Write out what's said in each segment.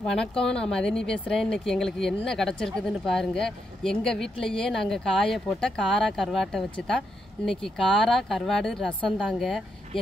வணக்கம் நான் மதினி பேசுகிறேன் இன்னைக்கு எங்களுக்கு என்ன கிடச்சிருக்குதுன்னு பாருங்கள் எங்கள் வீட்டிலையே நாங்கள் காய போட்ட காரா கருவாட்டை வச்சு தான் இன்றைக்கி காரா கருவாடு ரசம் தாங்க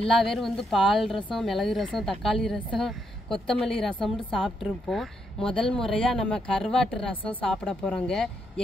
எல்லா பேரும் வந்து பால் ரசம் மிளகு ரசம் தக்காளி ரசம் கொத்தமல்லி ரசம்னு சாப்பிட்ருப்போம் முதல் முறையாக நம்ம கருவாட்டு ரசம் சாப்பிட போகிறோங்க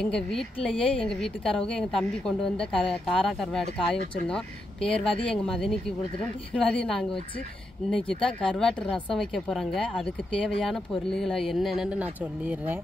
எங்கள் வீட்டிலையே எங்கள் வீட்டுக்காரவங்க எங்கள் தம்பி கொண்டு வந்த க காரா கருவாடு காய வச்சுருந்தோம். பேர்வாதி எங்கள் மதினிக்கு கொடுத்துட்டோம். பேர்வாதி நாங்கள் வச்சு இன்னைக்கு தான் கருவாட்டு ரசம் வைக்க போகிறாங்க அதுக்கு தேவையான பொருள்களை என்னென்னு நான் சொல்லிடுறேன்.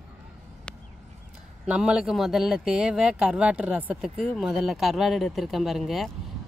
நம்மளுக்கு முதல்ல தேவை கருவாட்டு ரசத்துக்கு முதல்ல கருவாடு எடுத்திருக்கேன் பாருங்க.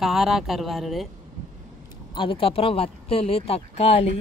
காரா கருவாடு. அதுக்கப்புறம் வத்தல் தக்காளி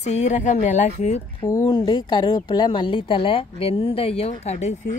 சீரக மிளகு பூண்டு கருவேப்பிலை மல்லித்தழை வெந்தயம் கடுகு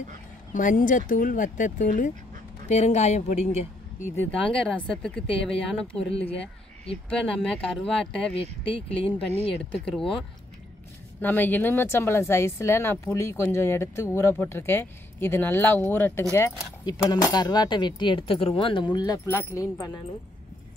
மஞ்சத்தூள் வத்தத்தூள் பெருங்காயம் பொடிங்க. இது தாங்க ரசத்துக்கு தேவையான பொருளுங்க. இப்போ நம்ம கருவாட்டை வெட்டி க்ளீன் பண்ணி எடுத்துக்கிருவோம். நம்ம எலுமிச்சம்பழம் சைஸில் நான் புளி கொஞ்சம் எடுத்து ஊற போட்டிருக்கேன். இது நல்லா ஊறட்டுங்க. இப்போ நம்ம கருவாட்டை வெட்டி எடுத்துக்கிருவோம். அந்த முல்லை ஃபுல்லாக க்ளீன் பண்ணணும்.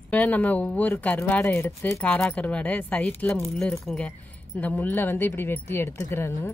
இப்போ நம்ம ஒவ்வொரு கருவாடை எடுத்து காரா கருவாடை சைட்டில் முள் இருக்குங்க. இந்த முல்லை வந்து இப்படி வெட்டி எடுத்துக்கிறேன்னு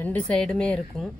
ரெண்டு சைடுமே இருக்கும்.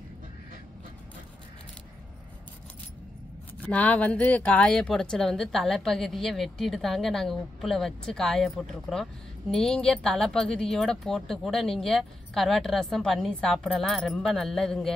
நான் வந்து காய புடச்சில வந்து தலைப்பகுதியை வெட்டிட்டு தாங்க நாங்கள் உப்பில் வச்சு காய போட்டிருக்குறோம். நீங்கள் தலைப்பகுதியோட போட்டு கூட நீங்கள் கருவாட்டு ரசம் பண்ணி சாப்பிடலாம். ரொம்ப நல்லதுங்க.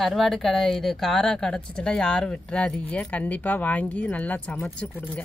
கருவாடு கடை இது காரம் கிடச்சிச்சுன்னா யாரும் விட்டுறாதீங்க. கண்டிப்பாக வாங்கி நல்லா சமைச்சு கொடுங்க.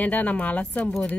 ஏன்டா நம்ம அலசும் போது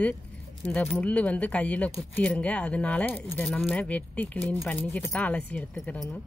இந்த முள் வந்து கையில் குத்திருங்க. அதனால இதை நம்ம வெட்டி க்ளீன் பண்ணிக்கிட்டு தான் அலசி எடுத்துக்கிறணும்.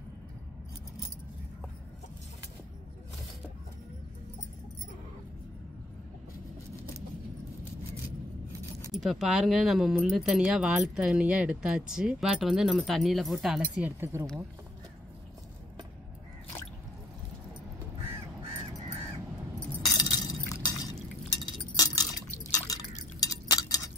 இப்போ பாருங்கள் நம்ம முள் தனியாக வால் தனியாக எடுத்தாச்சு. பாட்டை வந்து நம்ம தண்ணியில் போட்டு அலசி எடுத்துக்கிடுவோம்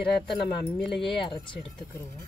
பிறத்தை நம்ம அம்மிலேயே அரைச்சி எடுத்துக்கிறோம்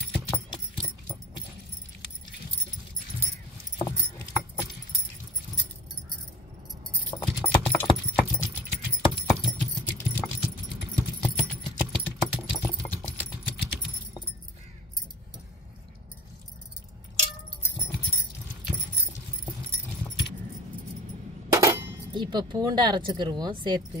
இப்போ பூண்டை அரைச்சிக்கிடுவோம் சேர்த்து.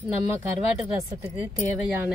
நம்ம கருவாட்டு ரசத்துக்கு தேவையான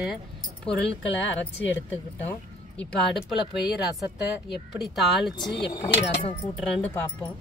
பொருட்களை அரைச்சி எடுத்துக்கிட்டோம். இப்போ அடுப்பில் போய் ரசத்தை எப்படி தாளித்து எப்படி ரசம் கூட்டுறேன்னு பார்ப்போம்.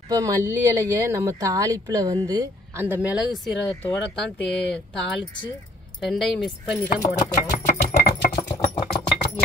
இப்போ மல்லி இலையை நம்ம தாளிப்பில் வந்து அந்த மிளகு சீரகத்தோட தான் தே தாளித்து ரெண்டையும் மிக்ஸ் பண்ணி தான் போட போகிறோம்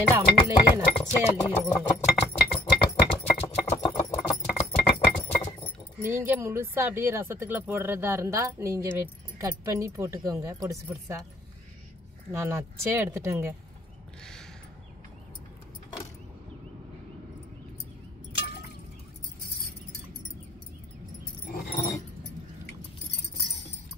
ஏன்னா அம்மிலேயே நச்சே அள்ளிடுவோங்க நீங்கள் முழுசாக அப்படியே ரசத்துக்குள்ளே போடுறதா இருந்தால் நீங்கள் வெட் கட் பண்ணி போட்டுக்கோங்க பொடிசு பொடிசா. நான் நச்சே எடுத்துட்டேங்க.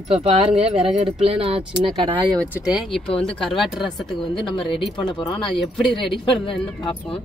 இப்போ பாருங்கள் விறகு அடுப்பில் நான் சின்ன கடாயை வச்சுட்டேன். இப்போ வந்து கருவாட்டு ரசத்துக்கு வந்து நம்ம ரெடி பண்ண போகிறோம் நான் எப்படி ரெடி பண்ணுறேன்னு பார்ப்போம்.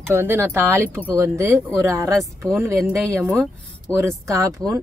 இப்போ வந்து நான் தாளிப்புக்கு வந்து ஒரு அரை ஸ்பூன் வெந்தயமும் ஒரு ஸ்காப்பூன்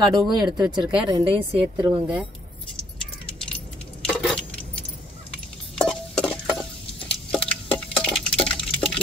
கடுகும் எடுத்து வச்சிருக்கேன். ரெண்டையும் சேர்த்துருவோங்க.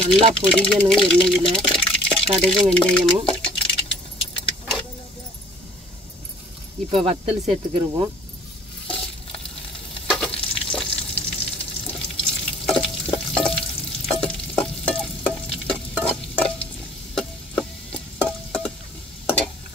நல்லா பொரியணும் எண்ணெயில். கடுகு வெந்தயமும். இப்போ வத்தல் சேர்த்துக்கிருவோம்.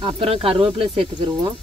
அப்புறம் கருவேப்பிலை சேர்த்துக்கிருவோம்.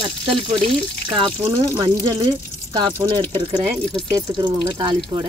வத்தல் பொடி காப்புன்னு மஞ்சள் காப்புன்னு எடுத்துருக்கிறேன். இப்போ சேர்த்துக்கிருவோங்க தாளிப்போட.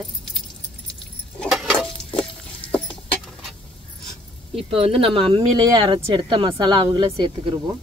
இப்போ வந்து நம்ம அம்மிலேயே அரைச்சி எடுத்த மசாலாவுகளை சேர்த்துக்கிருவோம்.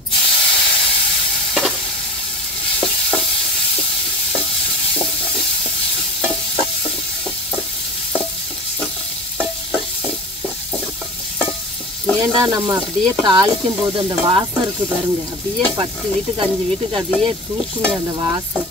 ஏண்டா நம்ம அப்படியே தாளிக்கும் போது அந்த வாசம் இருக்குது பாருங்க. அப்படியே பத்து வீட்டுக்கு அஞ்சு வீட்டுக்கு அப்படியே தூக்குங்க அந்த வாசம்.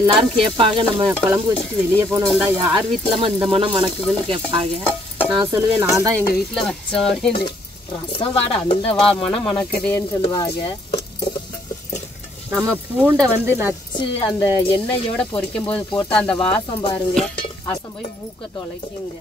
எல்லாரும் கேட்பாங்க நம்ம குழம்பு வச்சுட்டு வெளியே போனோம்டா யார் வீட்டிலமா இந்த மனம் மணக்குதுன்னு கேட்பாங்க. நான் சொல்லுவேன் நான் தான் எங்கள் வீட்டில் வச்சோம் அப்படின்னு ரசம் வாட அந்த வா மனம் மணக்குதேன்னு சொல்லுவாங்க. நம்ம பூண்டை வந்து நச்சு அந்த எண்ணெயோட பொரிக்கும் போது போட்டு அந்த வாசம் பாருங்க. வாசம் போய் மூக்க தொலைக்குங்க.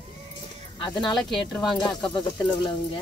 அதனால கேட்டுருவாங்க அக்க பக்கத்தில் உள்ளவங்க.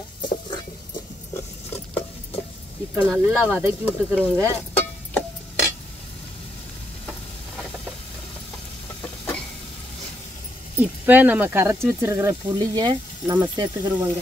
இப்போ நல்லா வதக்கி விட்டுக்கிறவங்க இப்போ நம்ம கரைச்சி வச்சிருக்கிற புளியை நம்ம சேர்த்துக்கிடுவோங்க.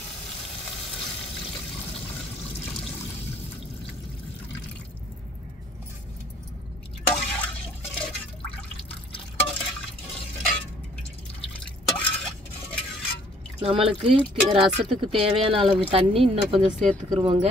நம்மளுக்கு ரசத்துக்கு தேவையான அளவு தண்ணி இன்னும் கொஞ்சம் சேர்த்துக்கிடுவோங்க.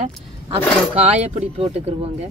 அப்புறம் காயப்பொடி போட்டுக்கிருவோங்க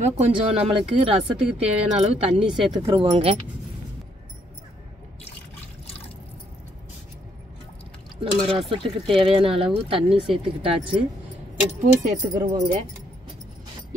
இப்போ கொஞ்சம் நம்மளுக்கு ரசத்துக்கு தேவையான அளவு தண்ணி சேர்த்துக்கிருவோங்க. நம்ம ரசத்துக்கு தேவையான அளவு தண்ணி சேர்த்துக்கிட்டாச்சு. உப்பும் சேர்த்துக்கிருவோங்க.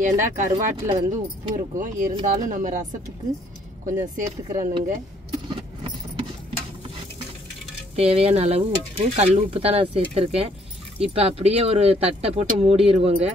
ஏன்னா கருவாட்டில் வந்து உப்பு இருக்கும். இருந்தாலும் நம்ம ரசத்துக்கு கொஞ்சம் சேர்த்துக்கிறனுங்க. தேவையான அளவு உப்பு. கல் உப்பு தான் நான் சேர்த்துருக்கேன். இப்போ அப்படியே ஒரு தட்டை போட்டு மூடிடுவோங்க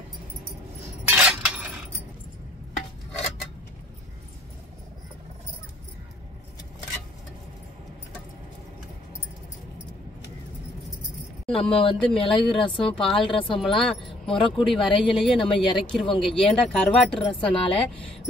நம்ம வந்து மிளகு ரசம் பால் ரசம்லாம் முறக்குடி வரையிலேயே நம்ம இறக்கிருவோங்க. ஏன்டா கருவாட்டு ரசம்னால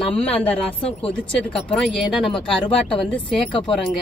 நம்ம அந்த ரசம் கொதிச்சதுக்கு அப்புறம் ஏன்டா நம்ம கருவாட்டை வந்து சேர்க்க போறோங்க.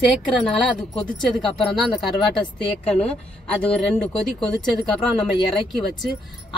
சேர்க்கறனால அது கொதிச்சதுக்கு அப்புறம் தான் அந்த கருவாட்டை சேர்க்கணும். அது ஒரு ரெண்டு கொதி கொதிச்சதுக்கு அப்புறம் நம்ம இறக்கி வச்சு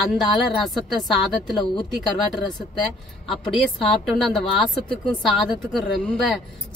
அந்த ஆள ரசத்தை சாதத்துல ஊத்தி கருவாட்டு ரசத்தை அப்படியே சாப்பிட்டோம்னா அந்த வாசத்துக்கும் சாதத்துக்கும் ரொம்ப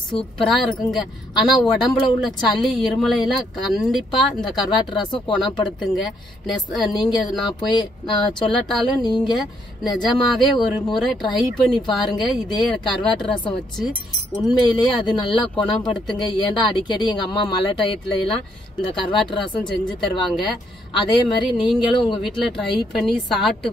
சூப்பரா இருக்குங்க. ஆனா உடம்புல உள்ள சளி இருமலையெல்லாம் கண்டிப்பா இந்த கருவாட்டு ரசம் குணப்படுத்துங்க. நெஸ்- நீங்கள் நான் போய் நான் சொல்லட்டாலும் நீங்கள் நிஜமாவே ஒரு முறை ட்ரை பண்ணி பாருங்கள் இதே கருவாட்டு ரசம் வச்சு உண்மையிலேயே அது நல்லா குணப்படுத்துங்க. ஏன்டா அடிக்கடி எங்கள் அம்மா மழை டயத்துலலாம் இந்த கருவாட்டு ரசம் செஞ்சு தருவாங்க. அதே மாதிரி நீங்களும் உங்கள் வீட்டில் ட்ரை பண்ணி சாப்பிட்டு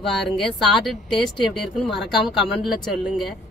பாருங்கள் சாப்பிட்டு டேஸ்ட் எப்படி இருக்குன்னு மறக்காமல் கமெண்டில் சொல்லுங்கள்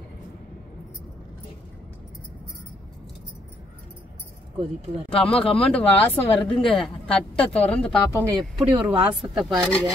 கொதிப்பு வரும் கம்ம கம்மண்டு வாசம் வருதுங்க. தட்டை திறந்து பாப்போங்க எப்படி ஒரு வாசத்தை பாருங்க.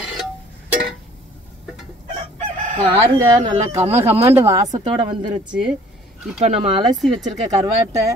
பாருங்க. நல்லா கம்ம கம்மண்டு வாசத்தோட வந்துருச்சு. இப்ப நம்ம அலசி வச்சிருக்க கருவாட்டை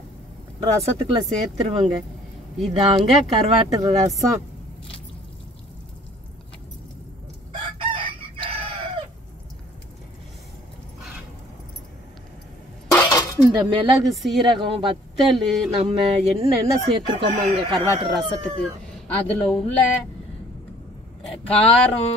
ரசத்துக்குள்ள சேர்த்துருவோங்க. இதாங்க கருவாட்டு ரசம். இந்த மிளகு சீரகம் வத்தல் நம்ம என்னென்ன சேர்த்துருக்கோமோ இங்கே கருவாட்டு ரசத்துக்கு. அதில் உள்ள காரம்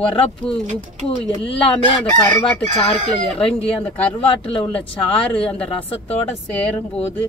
உரப்பு உப்பு எல்லாமே அந்த கருவாட்டு சாறுக்குள்ள இறங்கி அந்த கருவாட்டுல உள்ள சாறு அந்த ரசத்தோட சேரும்போது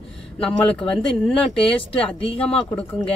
நம்மளுக்கு வந்து இன்னும் டேஸ்ட் அதிகமாக கொடுக்குங்க.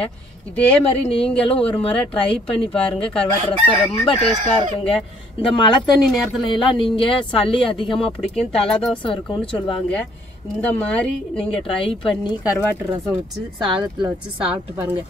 இதே மாதிரி நீங்களும் ஒரு முறை ட்ரை பண்ணி பாருங்க. கருவாட்டு ரசம் ரொம்ப டேஸ்டா இருக்குங்க. இந்த மழை தண்ணி நேரத்துல எல்லாம் நீங்க சளி அதிகமாக பிடிக்கும் தலைதோசம் இருக்கும்னு சொல்லுவாங்க. இந்த மாதிரி நீங்க ட்ரை பண்ணி கருவாட்டு ரசம் வச்சு சாதத்துல வச்சு சாப்பிட்டு பாருங்க.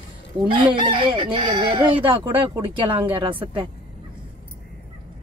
உண்மையிலேயே நீங்க வெறும் இதா கூட குடிக்கலாங்க ரசத்தை.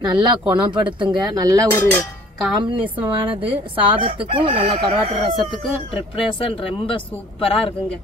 நல்லா குணப்படுத்துங்க. நல்ல ஒரு காம்பினேஷனானது சாதத்துக்கும் நல்ல கருவாட்டு ரசத்துக்கும் ப்ரிப்ரேஷன் ரொம்ப சூப்பராக இருக்குங்க.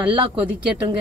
நல்லா கொதிக்கட்டுங்க.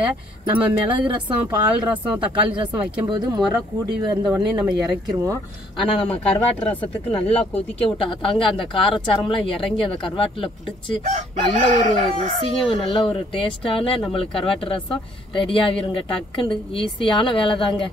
நம்ம மிளகு ரசம் பால் ரசம் தக்காளி ரசம் வைக்கும்போது முறை கூடி வந்த உடனே நம்ம இறக்கிடுவோம் ஆனால் நம்ம கருவாட்டு ரசத்துக்கு நல்லா கொதிக்க விட்டா தாங்க அந்த காரச்சாரம்லாம் இறங்கி அந்த கருவாட்டில் பிடிச்சி நல்ல ஒரு ருசியும் நல்ல ஒரு டேஸ்டான நம்மளுக்கு கருவாட்டு ரசம் ரெடி ஆகிருங்க. டக்குன்னு ஈஸியான வேலை தாங்க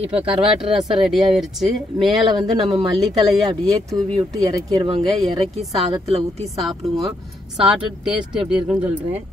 இப்போ கருவாட்டு ரசம் ரெடியாகிருச்சு மேலே வந்து நம்ம மல்லித்தலையை அப்படியே தூவி விட்டு இறக்கிடுவோங்க இறக்கி சாதத்தில் ஊற்றி சாப்பிடுவோம். சாப்பிட்டு டேஸ்ட் எப்படி இருக்குன்னு சொல்கிறேன்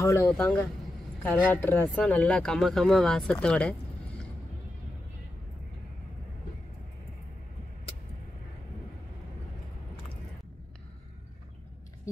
அவ்வளவுதாங்க. கருவாட்டு ரசம் நல்லா கம கம வாசத்தோட.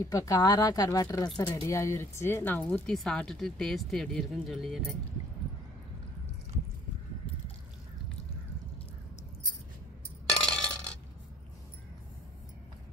இப்போ காரா கருவாட்டு ரசம் ரெடி ஆகிருச்சு நான் ஊற்றி சாப்பிட்டுட்டு டேஸ்ட் எப்படி இருக்குன்னு சொல்லிடுறேன்.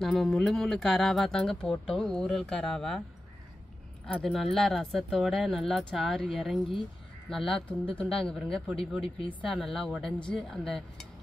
நம்ம முழு முழு கராவா தாங்க போட்டோம். ஊறல் கராவா. அது நல்லா ரசத்தோட நல்லா சாறு இறங்கி நல்லா துண்டு துண்டாக அங்கே பாருங்க பொடி பொடி பீஸாக நல்லா உடஞ்சி அந்த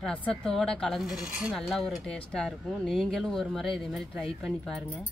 ரசத்தோட கலந்துருச்சு. நல்லா ஒரு டேஸ்ட்டாக இருக்கும். நீங்களும் ஒரு முறை இதேமாதிரி ட்ரை பண்ணி பாருங்கள்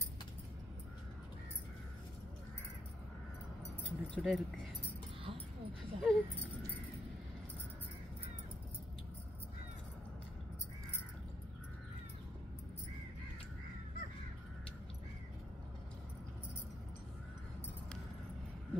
சுட சுட இருக்கு.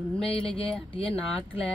உண்மையிலேயே அப்படியே நாக்கில்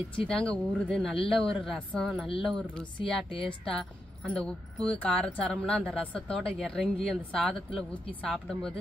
எச்சி தாங்க ஊறுது. நல்ல ஒரு ரசம் நல்ல ஒரு ருசியாக டேஸ்ட்டாக அந்த உப்பு காரச்சாரம்லாம் அந்த ரசத்தோடு இறங்கி அந்த சாதத்தில் ஊற்றி சாப்பிடும்போது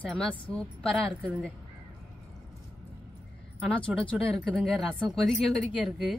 செம சூப்பராக இருக்குதுங்க. ஆனால் சுட சுட இருக்குதுங்க. ரசம் கொதிக்க கொதிக்க இருக்கு.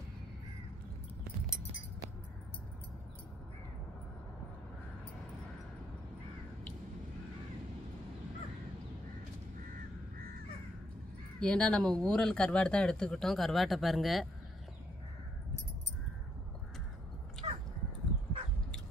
ஏன்டா நம்ம ஊரல் கருவாடு தான் எடுத்துக்கிட்டோம். கருவாட்டை பாருங்க.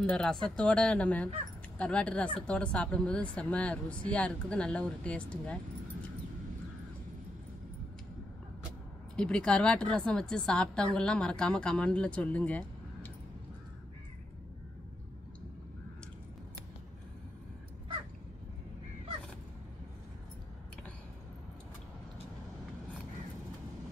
இந்த ரசத்தோட நம்ம கருவாட்டு ரசத்தோடு சாப்பிடும்போது செம்ம ருசியாக இருக்குது. நல்ல ஒரு டேஸ்ட்டுங்க இப்படி கருவாட்டு ரசம் வச்சு சாப்பிட்டவங்கெல்லாம் மறக்காமல் கமெண்டில் சொல்லுங்க.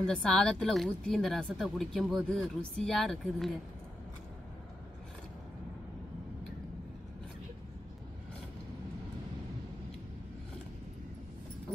அந்த சாதத்தில் ஊற்றி இந்த ரசத்தை குடிக்கும்போது ருசியாக இருக்குதுங்க.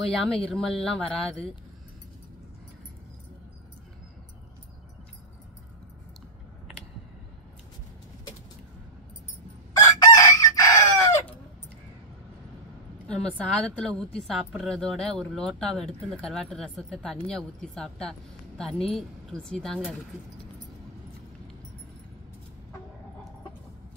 ஓயாமல் இருமல்லாம் வராது. நம்ம சாதத்தில் ஊற்றி சாப்பிட்றதோட ஒரு லோட்டாவை எடுத்து இந்த கருவாட்டு ரசத்தை தனியாக ஊற்றி சாப்பிட்டா தனி ருசி தாங்க அதுக்கு.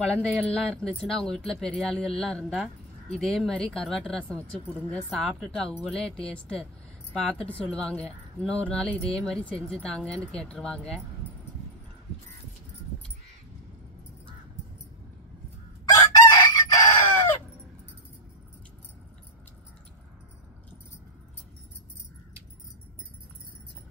குழந்தைகள்லாம் இருந்துச்சுன்னா அவங்க வீட்டில் பெரிய ஆளுகள்லாம் இருந்தால் இதே மாதிரி கருவாட்டு ரசம் வச்சு கொடுங்க. சாப்பிட்டுட்டு அவங்களே டேஸ்ட்டு பார்த்துட்டு சொல்லுவாங்க. இன்னொரு நாள் இதே மாதிரி செஞ்சு தாங்கன்னு கேட்டுருவாங்க.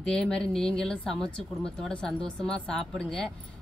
இதே மாதிரி நீங்களும் சமைச்சு குடும்பத்தோட சந்தோஷமா சாப்பிடுங்க.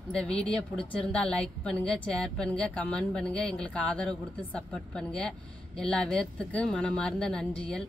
இந்த வீடியோ பிடிச்சிருந்தா லைக் பண்ணுங்கள் ஷேர் பண்ணுங்கள் கமெண்ட் பண்ணுங்கள் எங்களுக்கு ஆதரவு கொடுத்து சப்போர்ட் பண்ணுங்கள் எல்லா பேர்த்துக்கும் மனமார்ந்த நன்றிகள்.